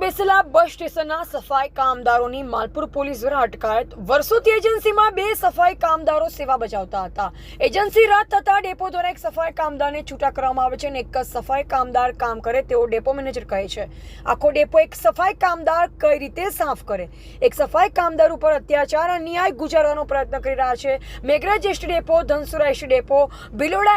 બેસેલા બસ સ્ટેશનના સફાઈ કામદારોની માલપુર પોલીસ દ્વારા અટકાયત. વર્ષોથી એજન્સીમાં બે સફાઈ કામદારો સેવા બજાવતા હતા. એજન્સી રાત થતા ડેપો દ્વારા એક સફાઈ કામદારને છૂટા કરવામાં આવે છે અને એક જ સફાઈ કામદાર કામ કરે તેવો ડેપો મેનેજર કહે છે. આખો ડેપો એક સફાઈ કામદાર કઈ રીતે સાફ કરે? એક સફાઈ કામદાર ઉપર અત્યાચાર અને ન્યાય ગુજારવાનો પ્રયત્ન કરી રહ્યા છે. Meghraj ST depot, Dhansura ST depot, Bhiloda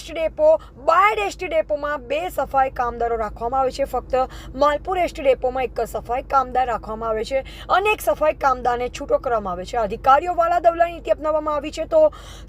ST depot, Bayad ST ડેપોમાં બે સફાઈ કામદારો રાખવામાં આવે છે. ફક્ત માલપુર એસટી ડેપોમાં એક સફાઈ કામદાર રાખવામાં આવે છે. અને એક સફાઈ કામદારને છૂટો કરવામાં આવે છે. અધિકારીઓ વાલા દવલાની નીતિ અપનાવવામાં આવી છે તો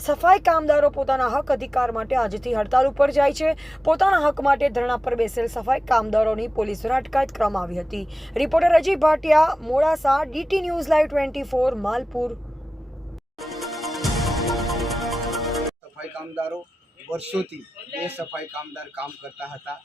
સફાઈ કામદારો પોતાના હક અધિકાર માટે આજથી હડતાલ ઉપર જાય છે. પોતાના હક માટે ધરણા પર બેસેલ સફાઈ કામદારોની પોલીસ દ્વારા અટકાયત કરવામાં આવી હતી. Reporter Ajay Bhatia, Modasa, DT news live twenty four, Malpur. કામદારો વર્ષોથી બે સફાઈ કામદાર કામ કરતા હતા.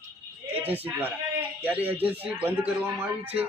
એજન્સી દ્વારા. ત્યારે એજન્સી બંધ કરવામાં આવી છે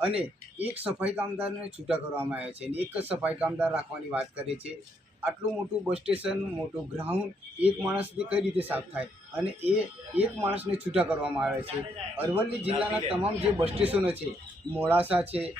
અને એક સફાઈ કામદારને છૂટા કરવામાં આવ્યા છે અને એક જ સફાઈ કામદાર રાખવાની વાત કરે છે. આટલું મોટું બસ સ્ટેશન, મોટું ગ્રાઉન્ડ, એક માણસથી કઈ રીતે સાફ થાય? અને એ એક માણસને છૂટા કરવામાં આવે છે. અરવલ્લી જિલ્લાના તમામ જે બસ સ્ટેશનો છે, મોડાસા છે,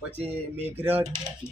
પછી મેઘરજ,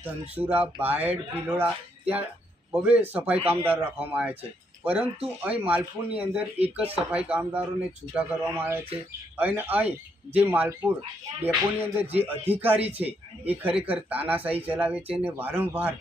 ધનસુરા, બાયડ, ભિલોડા, ત્યાં બબે સફાઈ કામદાર રાખવામાં આવ્યા છે. પરંતુ અહીં માલપુરની અંદર એક જ સફાઈ કામદારોને છૂટા કરવામાં આવ્યા છે અને અહીં જે માલપુર ડેપોની અંદર જે અધિકારી છે એ ખરેખર તાનાશાહી ચલાવે છે અને વારંવાર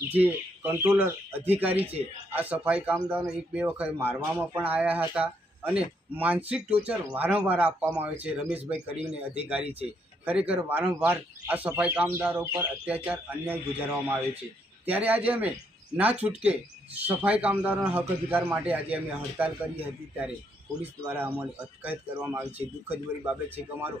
જે કંટ્રોલર અધિકારી છે આ સફાઈ કામદારોને એક બે વખત મારવામાં પણ આવ્યા હતા અને માનસિક ટોર્ચર વારંવાર આપવામાં આવે છે. રમેશભાઈ કરીને અધિકારી છે. ખરેખર વારંવાર આ સફાઈ કામદારો પર અત્યાચાર, અન્યાય ગુજારવામાં આવે છે. ત્યારે આજે અમે ના છૂટકે સફાઈ કામદારોના હક અધિકાર માટે આજે અમે હડતાલ કરી હતી ત્યારે પોલીસ દ્વારા અમને અટકાયત કરવામાં આવી છે. દુઃખદભરી બાબત છે કે અમારો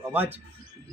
અવાજ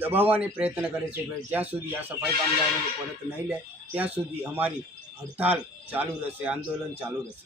દબાવવાને પ્રયત્ન કરે છે કે જ્યાં સુધી આ સફાઈ કામદારોને પરત નહીં લે, ત્યાં સુધી અમારી હડતાલ ચાલુ રહેશે, આંદોલન ચાલુ રહેશે.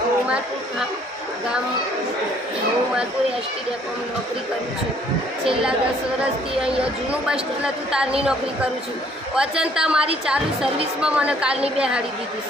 હું માલપુર ગામ હું માલપુર એસટી ડેપોમાં નોકરી કરું છું. છેલ્લા દસ વર્ષથી અહીંયા જૂનું બસ સ્ટેન્ડ હતું તારની નોકરી કરું છું. અચંતા મારી ચાલુ સર્વિસમાં મને કાલની બેહાડી દીધી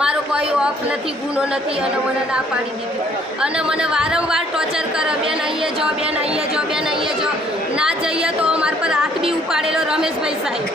મારો કોઈ ઓફ નથી, ગુનો નથી, અને મને ના પાડી દીધી. અને મને વારંવાર ટોર્ચર કરે, બેન, અહીંયા જો, બેન, અહીંયા જો, બેન, અહીંયા જો. ના જઈએ તો અમારા પર હાથ બી ઉપાડેલો રમેશભાઈ સાહેબ.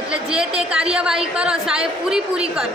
એટલે જે તે કાર્યવાહી કરો, સાહેબ, પૂરી પૂરી કરો.